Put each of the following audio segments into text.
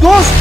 Ghost Ghost.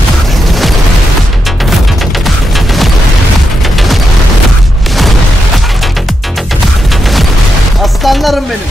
Aslanlarım benim.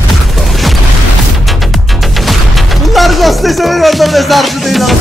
Bunlar Ghost'u seviyor da mezarcı değil ama.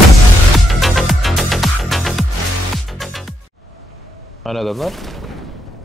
Hani adamlar?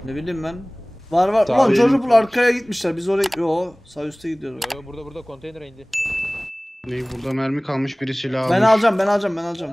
Ne bileyim ben. Var var. Tamam. Ulan çocuk bu arkaya gitmişler. Biz oraya... Yo sağ üstte gidiyoruz. Yo yo burada burada konteynere indi. Ne burada mermi kalmış biri silah Ben almış. alacağım ben alacağım ben alacağım.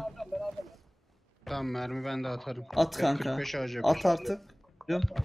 Tamam mermi ben de atarım. At Ben kanka. 45 alacak. At artık.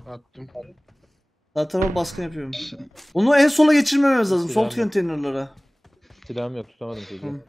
Attım. Sağ tarafa baskın yapıyorum. Onu en sola geçirmememiz lazım. Sol Silahım yok. konteynerlara. Silahım yok tutamadım çocuğu.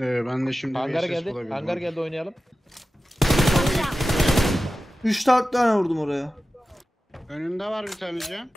Ee, ben de şimdi Hangar VSS geldi. bulabilirim. Hangar geldi oynayalım. 3 4 tane vurdum oraya. Önünde var bir tane Cem.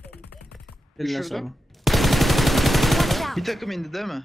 Eline Düşürdüm. sağlık. Bir takım indi değil mi?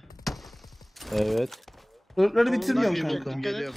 Evet. Dörtleri bitirmiyorum Solundan kanka. girecek. Geliyorum.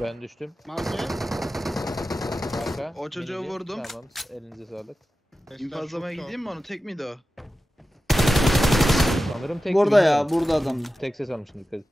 Ben düştüm. Maske. Arka. O çocuğu Birinci. vurdum. Tamam. Elinize sağlık. İnfazlamaya gideyim mi onu? Tek miydi o? Sanırım tek Burada ya bilmiyorum. burada adam. Tek ses almışım dikkat et.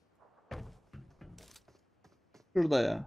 Şurada ya.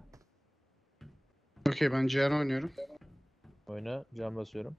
Okey ben Cihan oynuyorum. Oyna. Can basıyorum.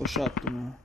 Boşa attım ya.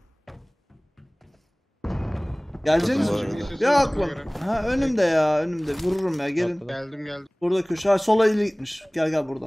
Misin? VSS Ya göre. Ha önümde ya önümde. Vururum ya gelin. Geldim geldim. Burada köşe. Ha sola ileri gitmiş. Gel gel burada.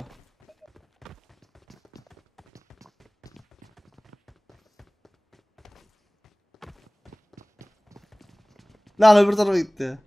Lan öbür tarafa gitti.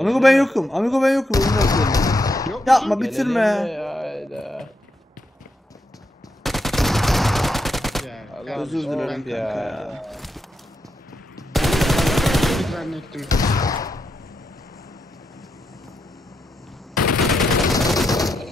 Amigo Gelelim ben mi? yokum. Amigo ben yokum. Onu bakıyorum. Yok Yapma musun? bitirme. Mi? Ya, Özür dilerim ben- kanka ya. ya. Zannettim.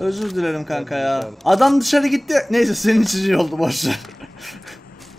Özür dilerim kanka ya. Adam dışarı gitti. Neyse senin için iyi oldu boşver.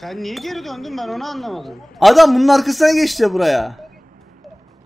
Sen niye geri döndün ben onu anlamadım. Adam bunun arkasına geçti ya buraya.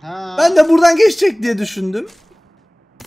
Ha. Ben de buradan geçecek diye düşündüm.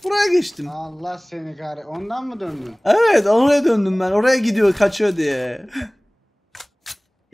Buraya geçtim. Allah seni gari. Ondan mı döndün? Evet oraya döndüm ben. Oraya gidiyor kaçıyor diye.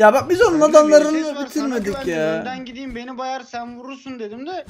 Ya bak biz onun adamlarını sana bitirmedik güvendim. ya. Önden gideyim beni bayar sen vurursun dedim de.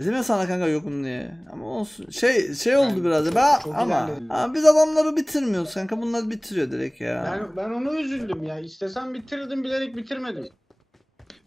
Dedim ya sana kanka yokum diye. Ama olsun. Şey şey oldu Ben biraz. çok- Ben, çok ama, ilerledim. ama biz adamları bitirmiyoruz kanka. Bunlar bitiriyor direkt ya. Ben, ben onu üzüldüm ya. İstesem bitirdim bilerek bitirmedim.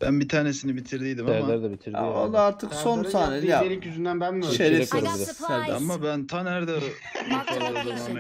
Ben bir tanesini bitirdiydim ama. Serdar da bitirdi Ya, ya. o da artık son Serdar'ın saniye yaptığı ya. iyilik yüzünden ben mi öldüm? Şerefsiz. I got supplies. Ama ben ta nerede Marked a location.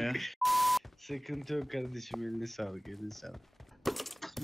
Sıkıntı yok kardeşim eline sağlık eline sağlık.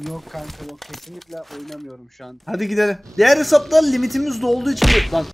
Yok kanka yok kesinlikle oynamıyorum şu an. Hadi gidelim. Diğer hesapta limitimiz dolduğu için lan.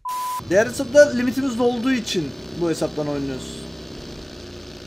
Diğer hesapta limitimiz dolduğu için bu hesaptan oynuyoruz.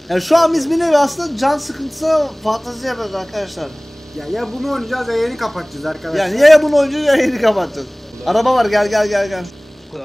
Yani şu an biz bir nevi aslında can sıkıntısına fantezi yapıyoruz arkadaşlar. Ya ya bunu oynayacağız ya yeni kapatacağız arkadaşlar. Yani ya bunu oynayacağız ya yeni kapatacağız. Araba var gel gel gel gel.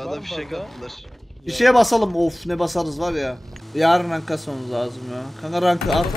Mı fişek fazla? attılar. Bir şeye basalım of ne basarız var ya. Yarın rank kasmamız lazım ya. Kanka rankı at.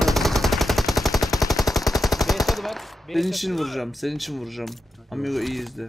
Senin için vuracağım. Senin için vuracağım. Amigo iyi izle.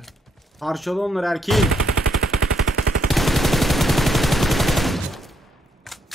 Parçalı onlar erkeğim.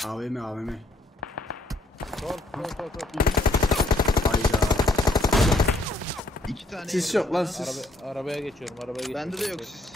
AVM AVM. Sol sol sol sol. Hayda. İki tane Sis yok lan sis. Araba, arabaya geçiyorum. Arabaya geçiyorum. Bende de yok sis.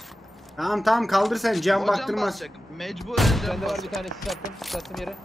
Tamam tamam kaldır sen can baktırmaz. Mecburen can Bende var bir tane sis attım. Sis attım yere.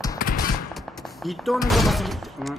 Gitti onun kafası gitti. Aman.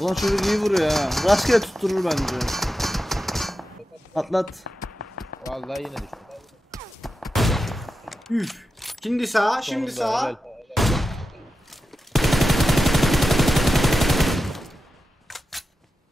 Ulan çocuk iyi vuruyor ha. Rastgele tutturur bence. Atlat. Vallahi yine düştüm. Üf. Şimdi sağa şimdi sağa. helal.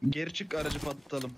Geri çık aracı patlatalım.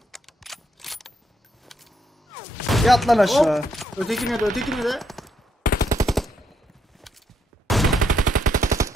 Yat lan aşağı. Ötekine de ötekine de.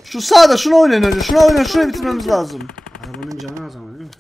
Şu sağda şunu oynayın önce. Şunu oynayın. Şurayı bitirmemiz lazım. Arabanın canı az ama değil mi?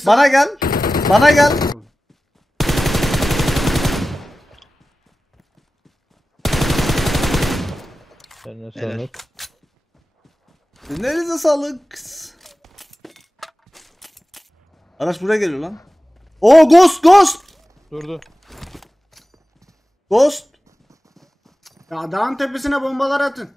Sağa. Bana gel. Bana gel. Eline sağlık. Sizin elinize sağlık. Araç buraya geliyor lan. Oo Ghost Ghost. Durdu. Ghost. Ya dağın tepesine bombalar atın.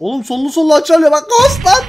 Oğlum sollu sollu açılıyor bak ghost lan.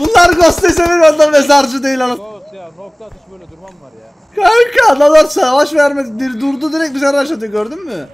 Bunlar ghost deseler onlar mezarcı değil anam. Ghost ya, nokta atış böyle durmam var ya. Kanka adamlar savaş vermedi, durdu direkt bize rush atıyor gördün mü?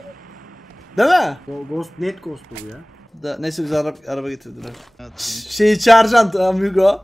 Değil mi? Ghost net ghost'tu bu ya. Da, neyse bize araba, araba getirdiler. Şeyi çağıracaksın amigo.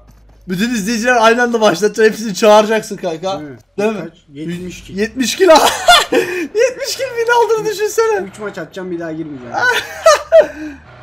Bütün izleyiciler aynı anda başlatacaksın. Hepsini çağıracaksın kanka. Değil mi? Değil mi? Kaç? 72. 70 kilo. 70 kilo bin aldığını düşünsene. 3 maç atacağım bir daha girmeyeceğim.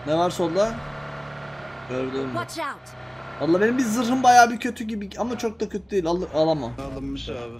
Ne var solda? Gördüm. Valla benim bir zırhım bayağı bir kötü gibi ama çok da kötü değil. Al alamam. Alınmış abi.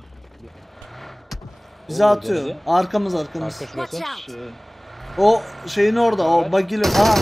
Bize atıyor. Arkamız arkamız. Arka şurası. O şeyin orada. O bagili. Aha.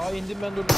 Aa indim ben durdum.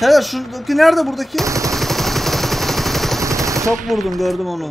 Serdar şuradaki nerede buradaki? Çok vurdum gördüm onu.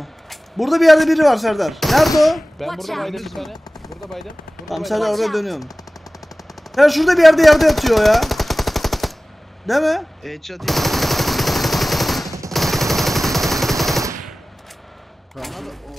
Burada bir yerde biri var Serdar. Nerede o? Ben burada baydım bir tane. Burada baydım. Burada Tamam baydım. Serdar oraya dönüyorum. Serdar şurada bir yerde yerde yatıyor ya. Değil mi? headshot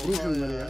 Vurun şunları ya.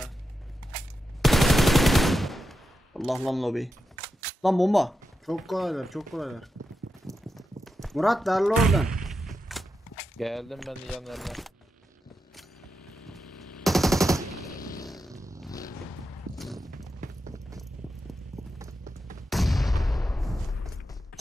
Allah lan lobi. Lan bomba. Çok kolaylar çok kolaylar. Murat darla oradan. Geldim ben yanlarına.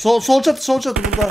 Sol sol çatı sol çatı burada.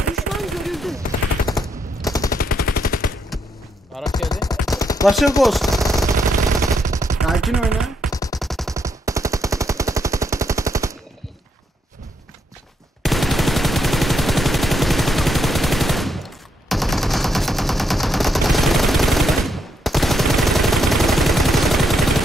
Araç geldi. Başka ghost. Sakin oyna.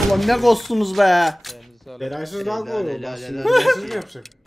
Ulan ne ghostunuz be. Elinize sağlık. Deraysız daha Helal, gol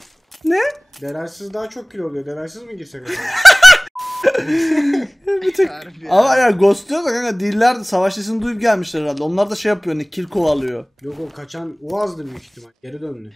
Ne? Deraysız daha çok kilo oluyor. Deraysız mı girsek bir tek. Ama ya ghost diyor da kanka diller savaş sesini duyup gelmişler herhalde. Onlar da şey yapıyor hani kill kovalıyor. Yok o kaçan Uaz'dı büyük ihtimal. Geri döndü.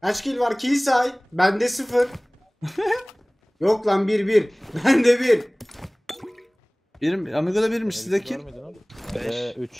Kaç kill var? Kill say. Bende 0. Yok lan 1 1. Bende 1. Birim, Amigo'da birmiş sizde Eliniz kill. var mıydı lan? Beş. Ee, 3.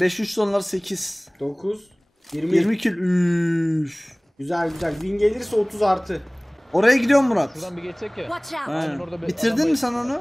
5 3 sonlar 8. 9 20. 20 kill. Üf. Güzel güzel. Win gelirse 30 artı. Oraya gidiyor Murat. Şuradan bir geçsek ya. Aynen. orada bir Bitirdin adam mi sen onu?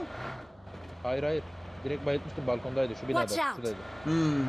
Hayır hayır. Direkt bayıltmıştım balkondaydı şu binada. Watch out. Şuradaydı. Hmm.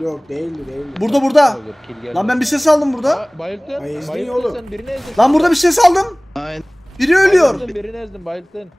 Yok değildi değildi. Burada burada. Olabilir, kill geldi. Lan ben bir ses aldım burada. Aa, bayılttın. Ay, ezdin oğlum. sen birini ezdin. Lan burada bir ses aldım. Aynen. Biri ölüyor. Bayılttın, birini ezdin bayılttın.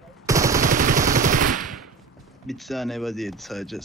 Bir tane yedi sadece.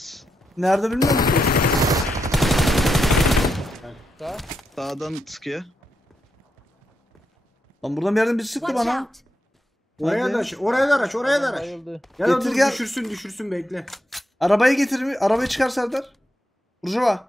Nerede bilmiyorum ki. Sağ. Sağdan sıkıyor. Lan buradan bir yerden bir sıktı bana. Oraya da aç. Oraya da aç. Oraya da aç. Bayıldı. Ya da Getir dur, gel. düşürsün düşürsün bekle. Arabayı getir mi? Arabayı çıkar Serdar. Burjuva.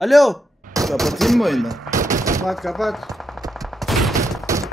Alo. Kapatayım mı oyunu? Kapat kapat.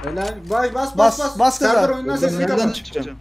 Helal. Bas bas Bas, bas bas. bas gaza. Serdar oyundan sesini nereden kapat. çıkacağım?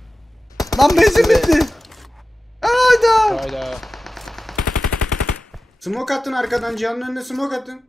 Lan benzin bitti. Hayda. Hayda. Smoke attın arkadan. Cihan'ın önüne smoke attın.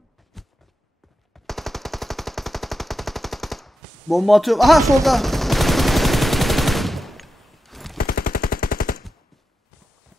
Bomba atıyorum. Aha solda.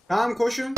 Tamam koşun.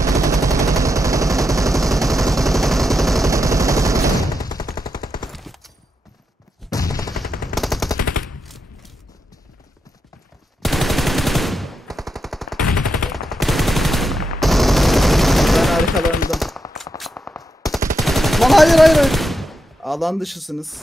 Ben arkalarında. Lan hayır hayır hayır. Alan dışısınız.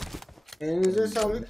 Elinize sağlık.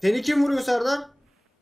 Seni kim vuruyor Serdar?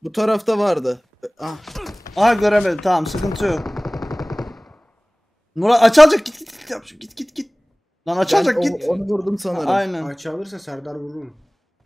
Bu tarafta vardı. Ah. Aha göremedim. Tamam sıkıntı yok. Murat açılacak git git git yap şu- git git git. Lan Ben açılacak o- git. onu vurdum sanırım. Aynen. Aç alırsa Serdar vurur mu?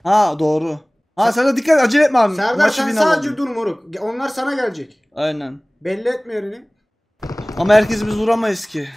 Ha doğru. Ha sen de dikkat acele etme abi. Serdar Maçı sen sadece dur moruk. Onlar sana gelecek. Aynen. Belli etme yerini. Ama herkesi biz vuramayız ki.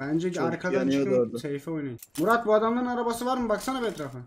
Bence Çok arkadan çıkın safe'e oynayın. Murat bu adamların arabası var mı? Baksana bir etrafa.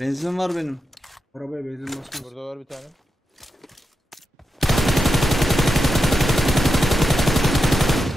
Benzin var benim. Arabaya benzin basmaz. Burada var bir tane.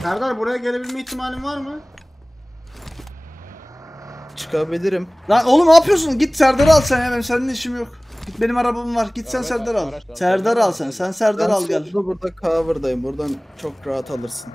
Serdar buraya gelebilme ihtimalin var mı? Çıkabilirim. Lan oğlum ne yapıyorsun? Git Serdar'ı al sen ya benim seninle işim yok. Git benim arabam var. Git sen Serdar al. araç- Serdar al sen. Sen Serdar Ben al gel. solda burada cover'dayım. Buradan çok rahat alırsın.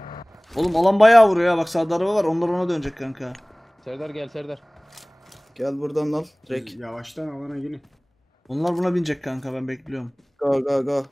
Oğlum alan bayağı vuruyor ya. Bak sağda araba var. Onlar ona dönecek kanka. Serdar gel Serdar. Gel buradan al. Direkt. Yavaştan alana girin. Onlar buna binecek kanka ben bekliyorum. Go go go.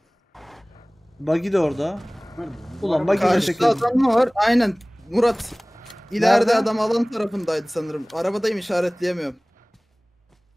Buggy de orada. Ulan bak- mı? Karşıda adam mı var? Aynen. Murat. İleride Nerede? adam alan tarafındaydı sanırım. Arabadayım işaretleyemiyorum.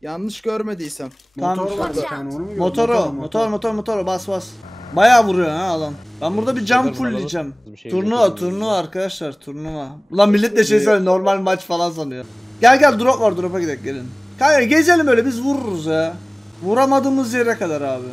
Yanlış görmediysem. Tamam, Motor var bir tane onu mu gördün? Motoru, motor, motor, motor, bas bas. Bayağı vuruyor ha alan. Ben burada bir cam Serdar, full alalım. diyeceğim. Bir şey Turnuva, turnuva arkadaşlar, turnuva. Ulan millet de şey söylüyor, normal maç falan sanıyor. Gel gel drop var, drop'a gidelim gelin. Kanka gezelim öyle biz vururuz ya. Vuramadığımız yere kadar abi.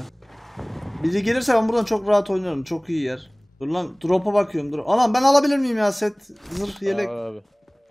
Biri gelirse ben buradan çok rahat oynarım, çok iyi yer. Dur lan drop'a bakıyorum dur. Alan ben alabilir miyim ya set, zırh, yelek? Abi.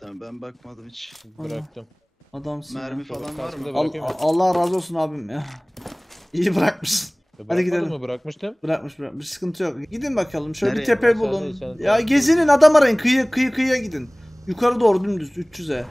Tamam ben bakmadım hiç. Bıraktım. Adamsın ya. Mermi falan var mı? Al-? Allah razı olsun abim ya. İyi bırakmışsın. Bırakmadın gidelim. mı? Bırakmıştım. Bırakmış bırakmış sıkıntı yok. Gidin bakalım şöyle bir Nereye? tepe Sen de- bulun. sen de- Ya gezinin adam arayın kıyı kıyı kıyıya gidin. Yukarı doğru dümdüz 300'e.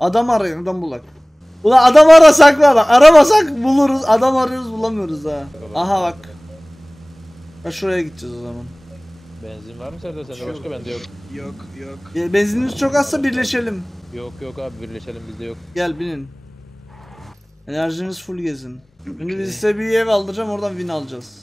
Adam arayın adam bulak. Ulan adam arasak var bak aramasak buluruz adam arıyoruz bulamıyoruz ha. Aha bak. Ha şuraya gideceğiz o zaman. Benzin var mı Serdar sende? Yok. Başka bende yok. Yok yok. E, benzinimiz çok azsa birleşelim. Yok yok abi birleşelim bizde yok. Gel binin. Enerjiniz full gezin. Şimdi biz size bir ev aldıracağım oradan win alacağız.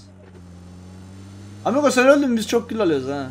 Amigo sen öldün biz çok kill alıyoruz ha.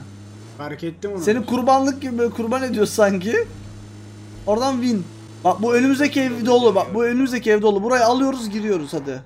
Fark ettim onu. Seni kurbanlık gibi böyle kurban ediyoruz sanki. Oradan win. Bak bu önümüzdeki ev dolu bak bu önümüzdeki ev dolu. Burayı alıyoruz giriyoruz hadi.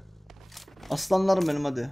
Aslanlarım benim hadi.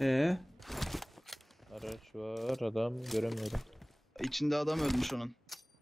Ee, Araç var adam göremiyorum. İçinde adam ölmüş onun.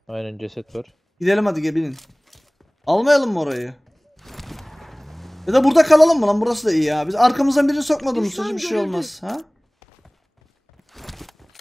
Aynen ceset var. gidelim hadi gelin. Almayalım mı orayı? Ya da burada kalalım mı lan burası da iyi ya. Biz arkamızdan birini sokmadığımız sürece bir şey olmaz ha?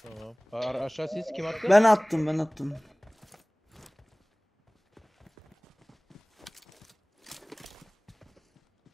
Tamam. A- aşağı siz kim attı? Ben attım ben attım.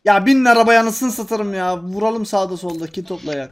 Ya binin arabaya anasını satarım ya. Vuralım sağda solda ki toplayak.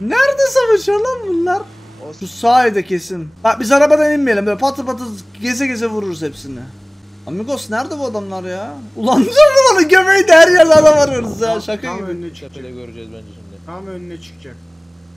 Nerede savaşıyor lan bunlar? Şu sağ evde kesin. Bak biz arabadan inmeyelim böyle patı patı geze geze vururuz hepsini. Amigos nerede bu adamlar ya? Ulan bana gömeği de her yerde adam arıyoruz ya şaka tam gibi. önüne çıkacak. Tepede göreceğiz bence şimdi. Tam önüne çıkacak.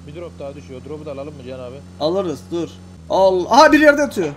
Bir drop daha düşüyor. Drop'u da alalım mı Cihan abi? Alırız dur. Al. Aha bir yerde yatıyor.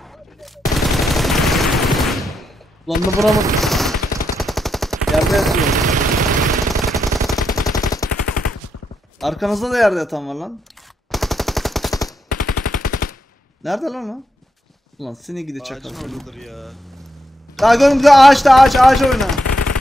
Lan da vuramadım. Yerde yatıyor. Arkanızda da yerde yatan var lan. Nerede lan o? Ulan seni gidi çakal. ağacın ya. Daha görün bir ağaçta ağaç ağaç oyna.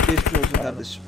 Geçmiş olsun kardeşim.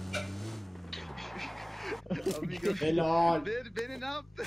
Helal. Beni, beni ne yaptı?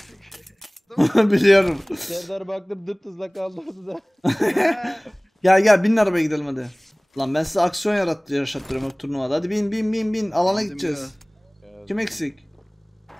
Biliyorum. Serdar baktım dıp tızla kaldı orada. Gel gel binin arabaya gidelim hadi. Lan ben size aksiyon yarattı yaşattırıyorum o turnuvada. Hadi bin bin bin bin alana Bizim gideceğiz. Ya, Kim eksik?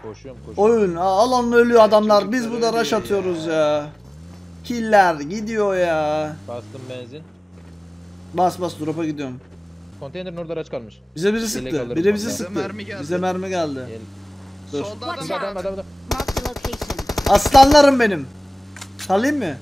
Koşuyorum koşuyorum. Oyun aa, alanla ölüyor adamlar. Biz burada rush atıyoruz ya. Killer gidiyor ya. Bastım benzin. Bas bas drop'a gidiyorum. Konteynerin orada araç kalmış. Bize biri sıktı. Biri bizi sıktı. Bize mermi geldi. Bize mermi geldi. Gel. Dur. Solda adam. Adam adam adam. Aslanlarım benim. Kalayım mı?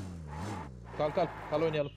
Kal kal. Kal oynayalım.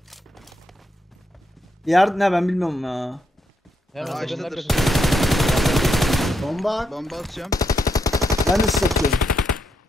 Yer ne ben bilmiyorum ya. Hemen arkasında. Bomba. Bomba atacağım. Ben de size atıyorum.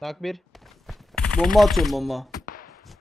Nak bir. Bomba atıyorum bomba.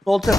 Sol tepe.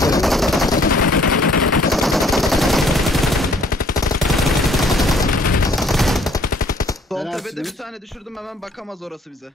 Sol tepede bir tane düşürdüm hemen bakamaz orası bize.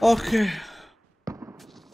Okey.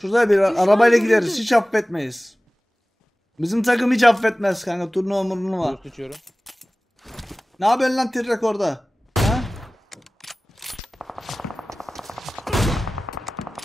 Şurada bir arabayla gideriz. Hiç affetmeyiz. Bizim takım hiç affetmez kanka. Turnuva murnuva. Boost içiyorum. Ne yapıyorsun lan tirrek orada? Ha?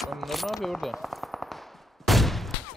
Bunlar ne yapıyor orada?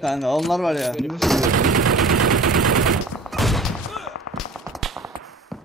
Kanka onlar var ya.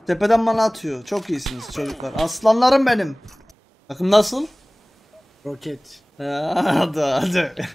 Tepeden bana atıyor. Çok iyisiniz çocuklar. Aslanlarım benim. Takım nasıl? Roket. Hadi hadi.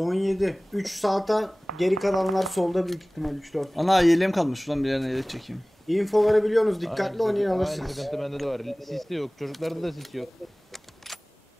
Son 7. 3 saate geri kalanlar solda büyük ihtimal 3-4. Ana yeleğim kalmış. Şuradan bir yerine yelek çekeyim. Infoları biliyorsunuz. Dikkatli Aynı oynayın alırsınız. Aynı sıkıntı bende de var. Sis de yok. Çocuklarda da sis yok.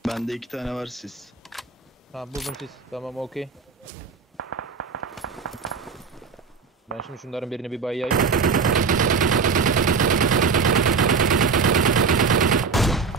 Bende iki tane var siz. Ha buldum sis. Tamam okey. Ben şimdi şunların birini bir bayayım.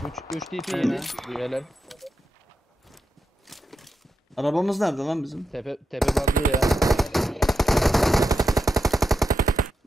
Üç, üç TP yedi. Bir Helal. Arabamız nerede lan bizim? Tepe tepe baklı ya.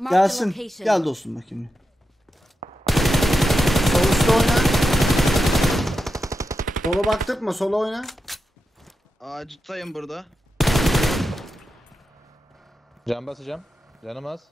Gelsin. Gel dostum bakayım. Sol üstte oyna. Sola baktırtma sola oyna. Ağaçtayım burada. Can basacağım. Canım az.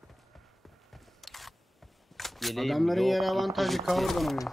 Yeleğim Adamların yok, yeri gitti. cover'dan oynuyor.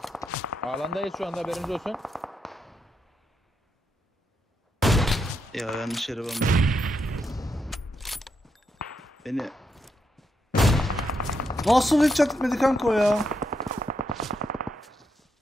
Alandayız şu anda haberiniz olsun. Ya yanlış yere ben Beni Nasıl hiç etmedi kanka o ya?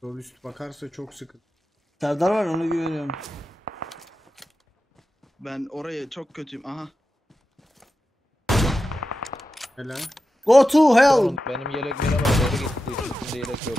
Sol üst bakarsa çok sıkıntı. Serdar var ona güveniyorum. ben oraya çok kötüyüm. Aha. Helal. Go to hell. Oğlum, benim yelek yere var doğru gitti. Üstünde yelek yok.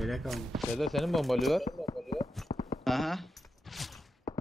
Ele kalmış. Serdar senin bombalıyor. Aha.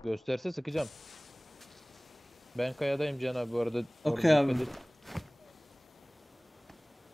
Gösterse sıkacağım. Ben kayadayım Can abi bu arada. Okey Orada abi. dikkat et.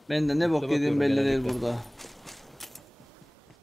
Ben de ne bok bakıyorum yediğim belli değil genellikle. burada.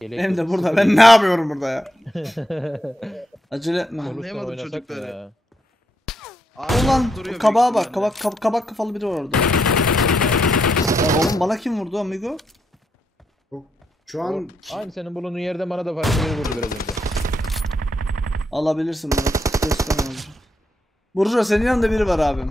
Yelek yok, de burada. sıfır Ben ne yapıyorum burada ya? Acele etme. Konuştan Anlayamadım oynasak çocukları. ya? Ulan duruyor kabağa bak. ihtimalle. Kabak, kab- kabak kafalı biri var orada. Ya oğlum bana kim vurdu amigo? Şu an Aynı senin bulunduğun yerde bana da farklı biri vurdu biraz önce. Alabilirsin bana. Gösterme abicim. Burcu senin yanında biri var abim.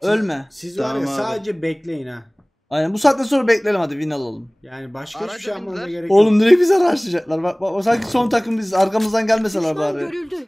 Ölme. siz var ya Tamam abi. sadece bekleyin ha. Aynen bu saatten sonra bekleyelim hadi win alalım. Yani başka hiçbir Araca şey yapmanıza bindiler. gerek yok. Oğlum direkt bize araştıracaklar. Bak, bak o sanki son takım biz arkamızdan gelmeseler Düşman bari. görüldü.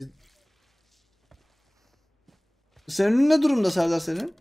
Senin ne durumda Serdar senin?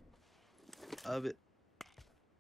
Abi.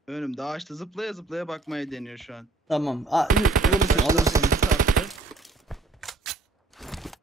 Önümde ağaçta zıplaya zıplaya bakmayı deniyor şu an. Tamam. Aa, vurursun alırsın. Sattı.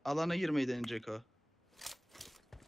Alana girmeyi deneyecek o.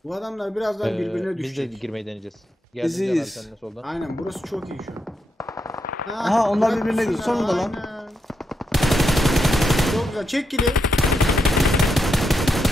Bu adamlar birazdan Ee, birbirine biz de düşecek. girmeyi deneyeceğiz. Geldin soldan. Aynen burası çok iyi şu an. Ha, Aha, onlar bırak birbirine üstüne, gir- sonunda lan. aynen. Çok güzel. Çek gidi.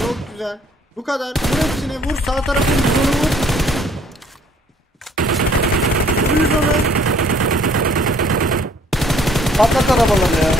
Çok güzel. Bu kadar. Vur hepsine. Vur sağ tarafın yüzünü vur. Vur yüzünü. Patlat arabaları ya.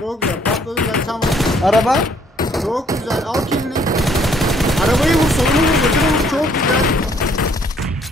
Çok güzel. Patladı ben tamam. Araba. Çok güzel. Al kendini. Arabayı vur. Solunu vur. Götünü vur. Çok güzel.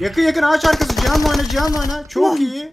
Yakın yakın ağaç arkası. Cihan'la oyna. Cihan'la oyna. Çok Ulan. iyi.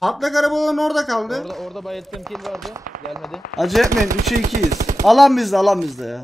Patlak arabaların orada kaldı. Orada orada bayılttığım kill vardı. Gelmedi. Acele etmeyin 3'e 2'yiz. Alan bizde alan bizde ya.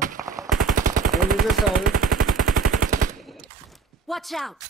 Elinize sağlık. Watch out.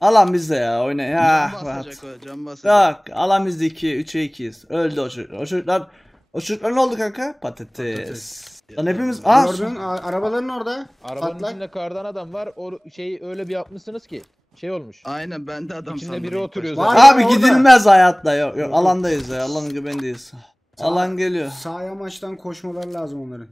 Alan bizde ya oynayın. Ha, Can rahat. basacak o. Can basacak. Bak alan bizde 2 3'e 2'yiz. Öldü o çocuklar. O çocuklar o çocuklar ne oldu kanka? Patates. Patates. Lan hepimiz Aa, Gördün a- arabaların orada. Arabanın Patlak. içinde kardan adam var. O şeyi öyle bir yapmışsınız ki şey olmuş. Aynen ben de adam İçinde sandım biri ilk oturuyor başta. Var. Abi orada. gidilmez hayatta yok. Yok alandayız ya. Alanın güvendeyiz. Alan geliyor. Sağ yamaçtan koşmalar lazım onların.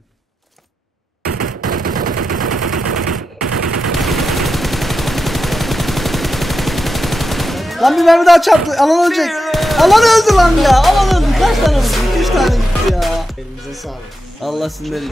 Lan bir mermi daha çarptı. Alan ölecek. Alan öldü lan ya. Alan öldü. Kaç tane vurdu? 2 tane gitti ya. Elinize sağlık. Allah sinirleri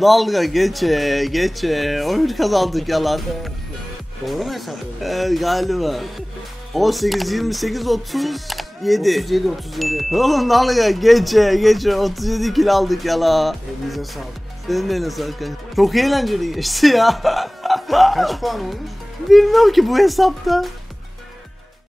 Dalga geçe geçe. Oyun kazandık yalan. Doğru mu hesapladım? Ee, galiba. 18, 28, 37. 37 37. Oğlum dalga geçe geçe 37 kill aldık yala. Elinize sağlık. Senin de eline sağlık kanka. Çok eğlenceli geçti ya. Kaç puan olmuş? Bilmiyorum ki bu hesapta.